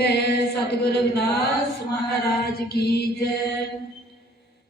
ਹੈ ਸਤਿਗੁਰ ਰਵਿਦਾਸ ਮਹਾਰਾਜ ਕੀ ਜੈ।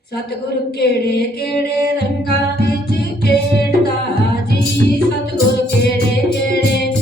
ਸਤਿਗੁਰ ਕਿਹੜੇ ਕਿਹੜੇ ਰੰਗਾਂ ਵਿੱਚ ਖੇਡਦਾ ਜੀ? ਸਤਿਗੁਰ ਕਿਹੜੇ ਕਿਹੜੇ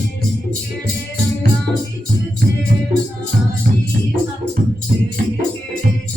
ਕਿਹੜੇ ਰੰਗਾਂ ਵਿੱਚ ਖੇਡਦਾ ਜੀ? ਸਤਿਗੁਰ ਕਿਹੜੇ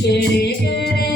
ਕਿਹੜੇ ਕਿਹੜੇ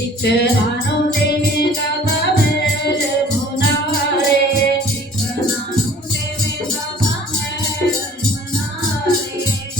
చిత్రాను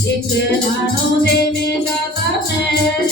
చిత్రాను దేవి దాదా మేర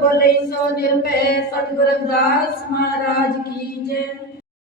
बोले सो निर्भय सदगुरुदास महाराज की जय।